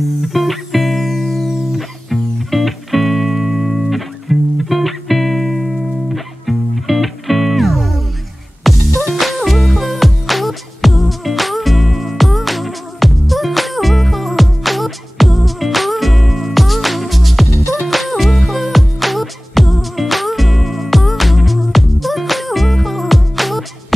Bye.